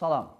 Salam.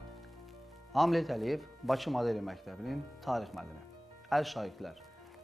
Hamlet Əliyev, Bakı Model Məktəbinin tarix müəllimi. Əl şagirdlər.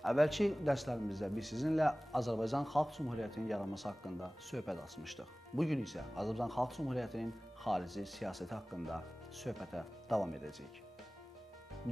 Əvvəlki dərslərimizdə biz sizinlə Azərbaycan Xalq Cümhuriyyətinin yaranması haqqında söhbət açmışdıq. Bu gün isə Azərbaycan Xalq Cümhuriyyətinin xarici siyasəti haqqında söhbətə davam edəcəyik.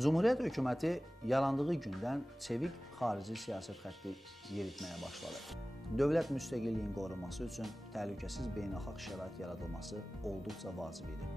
Cümhuriyyət hökuməti yarandığı gündən çevik xarici siyasət xətti yeritməyə başladı. Dövlət müstəqilliyinin qorunması üçün təhlükəsiz beynəlxalq şərait yaradılması olduqca vacib idi.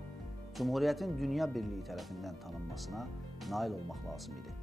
Cümhuriyyətin dünya birliyi tərəfindən tanınmasına nail olmaq lazım idi.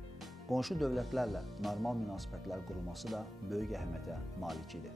Qonşu dövlətlərlə normal münasibətlər qurulması da böyük əhəmiyyətə malik idi.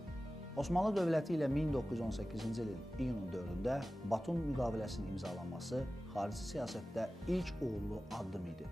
Osmanlı dövləti ilə 1918-ci ilin iyunun 4-də Batum müqaviləsinin imzalanması xarici siyasətdə ilk uğurlu addım idi.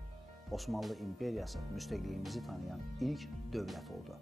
Osmanlı imperiyası müstəqilliyimizi tanıyan ilk dövlət oldu.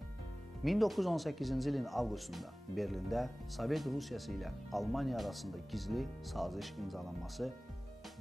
1918-ci ilin avqustunda Berlində Sovet Rusiyası ilə Almaniya arasında gizli saziş imzalanması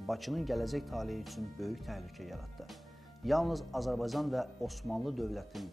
Bakının gələcək taleyi üçün böyük təhlükə yaratdı. Yalnız Azərbaycan və Osmanlı dövlətinin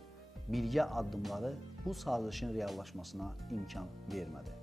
birgə addımları bu sazişin reallaşmasına imkan vermədi.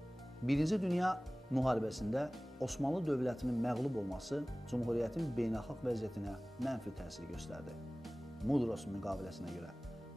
Birinci Dünya müharibəsində Osmanlı dövlətinin məğlub olması Cümhuriyyətin beynəlxalq vəziyyətinə mənfi təsir göstərdi. Mudros müqaviləsinə görə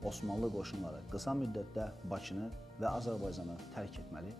Osmanlı qoşunları qısa müddətdə Bakını və Azərbaycanı tərk etməli,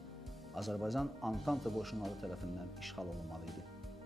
Azərbaycan Antanta qoşunları tərəfindən işğal olunmalı idi.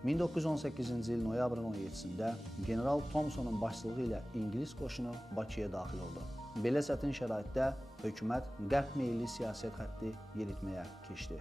1918-ci il noyabrın 17-sində general Thomsonun başçılığı ilə İngilis qoşunu Bakıya daxil oldu. Belə çətin şəraitdə hökumət qərb meylli siyasət xətti yeritməyə keçdi.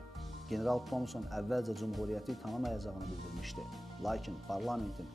General Thomson əvvəlcə cümhuriyyəti tanımayacağını bildirmişdi. Lakin parlamentin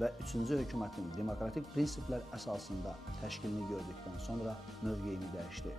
və 3-cü hökumətin demokratik prinsiplər əsasında təşkilini gördükdən sonra mövqeyini dəyişdi.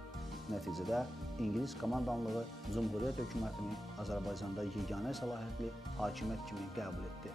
Nəticədə İngilis komandanlığı Cümhuriyyət hökumətini Azərbaycanda yeganə səlahiyyətli hakimiyyət kimi qəbul etdi.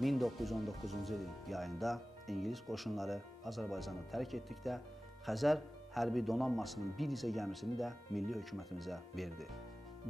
1919-cu ilin yayında İngilis qoşunları Azərbaycanı tərk etdikdə Xəzər hərbi donanmasının bir hissə gəmisini də milli hökumətimizə verdi.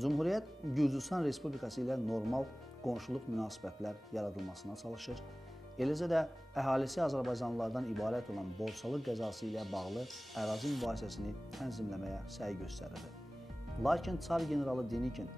Cümhuriyyət Gürcüstan Respublikası ilə normal qonşuluq münasibətlər yaradılmasına çalışır Eləcə də əhalisi azərbaycanlılardan ibarət olan Borsalı qəzası ilə bağlı ərazi mübahisəsini tənzimləməyə səy göstərirdi. Lakin Çar generalı Denikin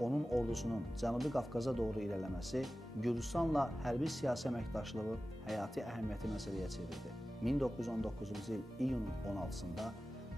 onun ordusunun Cənubi Qafqaza doğru irəliləməsi Gürcüstanla hərbi siyasi əməkdaşlığı həyati əhəmiyyətli məsələyə çevirdi. 1919-cu il iyunun 16-sında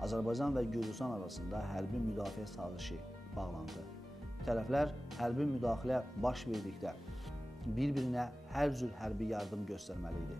Azərbaycan və Gürcüstan arasında hərbi müdafiə sazişi bağlandı. Tərəflər hərbi müdaxilə baş verdikdə bir-birinə hər cür hərbi yardım göstərməli idi.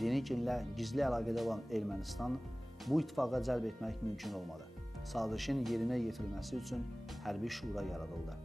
Denikinlə gizli əlaqədə olan Ermənistan bu ittifaqa cəlb etmək mümkün olmadı. Sazişin yerinə yetirilməsi üçün hərbi şura yaradıldı.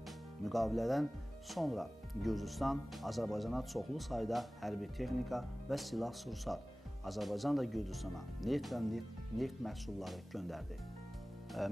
Müqavilədən sonra Gürcüstan Azərbaycana çoxlu sayda hərbi texnika və silah-sursat, Azərbaycan da Gürcüstana neft və neft məhsulları göndərdi.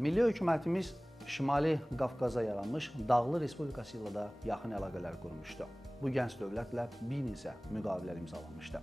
Milli hökumətimiz Şimali Qafqaza yaranmış Dağlı Respublikası ilə də yaxın əlaqələr qurmuşdu bu gənc dövlətlə bir neçə müqavilələr imzalanmışdı.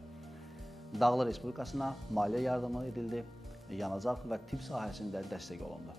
Dağlı Respublikasına maliyyə yardımı edildi, yanacaq və tibb sahəsində dəstək olundu.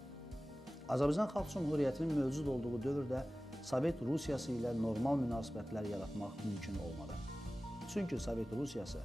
Azərbaycan Xalq Cümhuriyyətinin mövcud olduğu dövrdə Sovet Rusiyası ilə normal münasibətlər yaratmaq mümkün olmadı. Çünki Sovet Rusiyası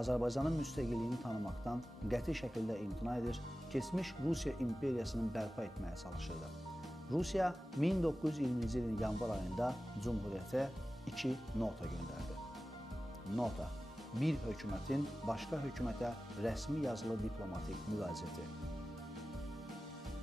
Azərbaycanın müstəqilliyini tanımaqdan qəti şəkildə imtina edir, keçmiş Rusiya imperiyasını bərpa etməyə çalışırdı. Rusiya 1920-ci ilin yanvar ayında Cümhuriyyətə iki nota göndərdi. Nota bir hökumətin başqa hökumətə rəsmi yazılı diplomatik müraciəti.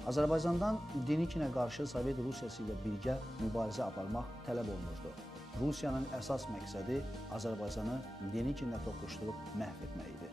Azərbaycandan Denikinə qarşı Sovet Rusiyası ilə birgə mübarizə aparmaq tələb olunurdu. Rusiyanın əsas məqsədi Azərbaycanı Denikinlə toqquşdurub məhv etmək idi.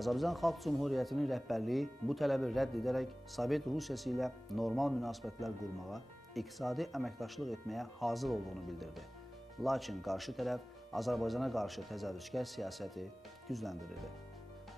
Azərbaycan Xalq Cümhuriyyətinin rəhbərliyi bu tələbi rədd edərək Sovet Rusiyası ilə normal münasibətlər qurmağa, iqtisadi əməkdaşlıq etməyə hazır olduğunu bildirdi. Lakin qarşı tərəf Azərbaycana qarşı təcavüzkar siyasəti gücləndirirdi.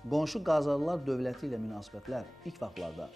Qonşu Qazalılar dövləti ilə münasibətlər ilk vaxtlarda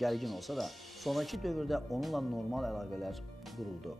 gərgin olsa da, sonrakı dövrdə onunla normal əlaqələr quruldu.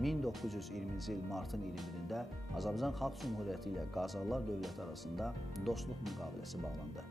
1920-ci il martın 21-də Azərbaycan Xalq Cümhuriyyəti ilə Qazalılar dövləti arasında dostluq müqaviləsi bağlandı.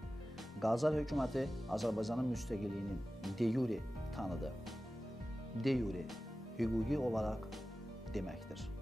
Qazar hökuməti Azərbaycanın müstəqilliyinin de yure tanıdı. De yure hüquqi olaraq deməkdir.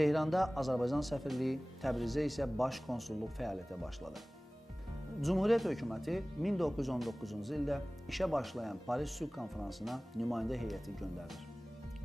Tehranda Azərbaycan səfirliyi, Təbrizdə isə baş konsulluq fəaliyyətə başladı. Cümhuriyyət hökuməti 1919-cu ildə işə başlayan Paris Sülh konfransına nümayəndə heyəti göndərir.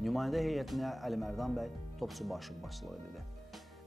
Nümayəndə heyətinə Əli Mərdan bəy Topçubaşov başçılıq edirdi.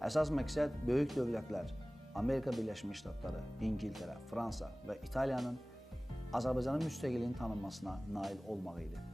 Əsas məqsəd böyük dövlətlər Amerika Birləşmiş Ştatları, İngiltərə, Fransa və İtaliyanın Azərbaycanın müstəqilliyinin tanınmasına nail olmaq idi.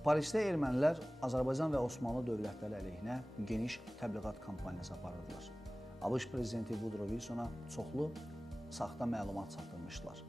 Parisdə ermənilər Azərbaycan və Osmanlı dövlətləri əleyhinə geniş təbliğat kampaniyası aparırdılar. ABŞ prezidenti Woodrow Wilsona çoxlu saxta məlumat çatdırmışdılar.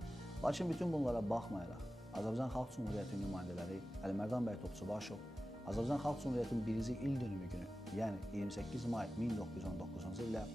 Lakin bütün bunlara baxmayaraq, Azərbaycan Xalq Cümhuriyyəti nümayəndələri Əlimərdan bəy Topçubaşov Azərbaycan Xalq Cümhuriyyətinin birinci il dönümü günü, yəni 28 may 1919-cu ildə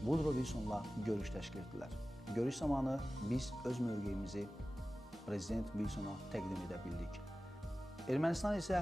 Woodrow Wilsonla görüş təşkil etdilər. Görüş zamanı biz öz mövqeyimizi prezident Wilsona təqdim edə bildik. Ermənistan isə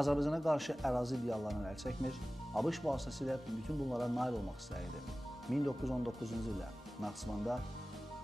Azərbaycana qarşı ərazi iddialarından əl çəkmir, ABŞ vasitəsilə bütün bunlara nail olmaq istəyirdi. 1919-cu ildə Naxçıvanda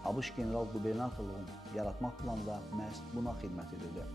ABŞ general qubernatorluğunu yaratmaq planı da məhz buna xidmət edirdi.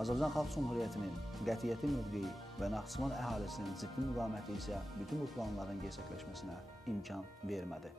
Azərbaycan Xalq Cümhuriyyətinin qətiyyətli mövqeyi və Naxçıvan əhalisinin ciddi müqaviməti isə bütün bu planların gerçəkləşməsinə imkan vermədi.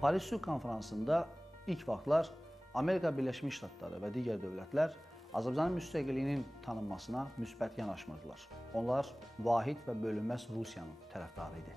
Paris Sülh Konfransında ilk vaxtlar Amerika Birləşmiş Ştatları və digər dövlətlər Azərbaycanın müstəqilliyinin tanınmasına müsbət yanaşmırdılar. Onlar vahid və bölünməz Rusiyanın tərəfdarı idi.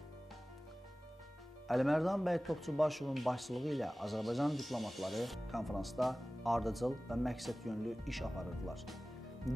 Əlimərdan bəy Topçubaşovun başçılığı ilə Azərbaycan diplomatları konfransda ardıcıl və məqsədyönlü iş aparırdılar.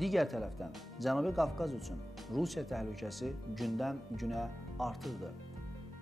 Digər tərəfdən Cənubi Qafqaz üçün Rusiya təhlükəsi gündən-günə artırdı.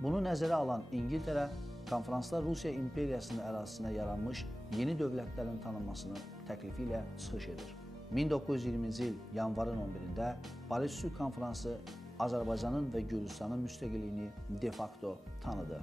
Bunu nəzərə alan İngiltərə konfransda Rusiya imperiyasının ərazisinə yaranmış yeni dövlətlərin tanınmasını təklifi ilə çıxış edir. 1920-ci il yanvarın 11-də Paris Sülh Konfransı Azərbaycanın və Gürcüstanın müstəqilliyini de facto tanıdı.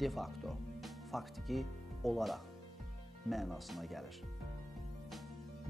De facto, faktiki olaraq mənasına gəlir.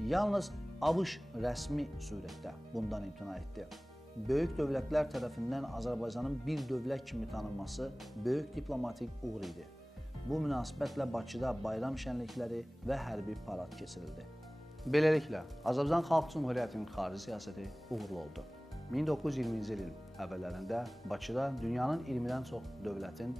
Yalnız ABŞ rəsmi surətdə bundan imtina etdi. Böyük dövlətlər tərəfindən Azərbaycanın bir dövlət kimi tanınması böyük diplomatik uğur idi. Bu münasibətlə Bakıda bayram şənlikləri və hərbi parad keçirildi. Beləliklə, Azərbaycan Xalq Cümhuriyyətinin xarici siyasəti uğurlu oldu. 1920-ci ilin əvvəllərində Bakıda dünyanın 20-dən çox dövlətin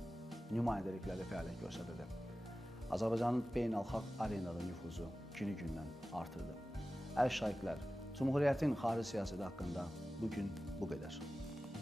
nümayəndəlikləri fəaliyyət göstərirdi. Azərbaycanın beynəlxalq arenada nüfuzu günü-gündən artırdı. Əl şahidlər, Cümhuriyyətin xarici siyasəti haqqında bu gün bu qədər.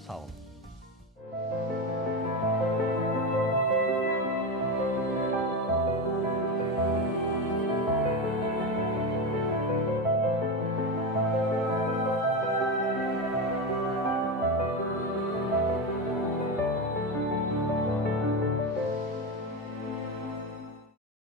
Sağ olun.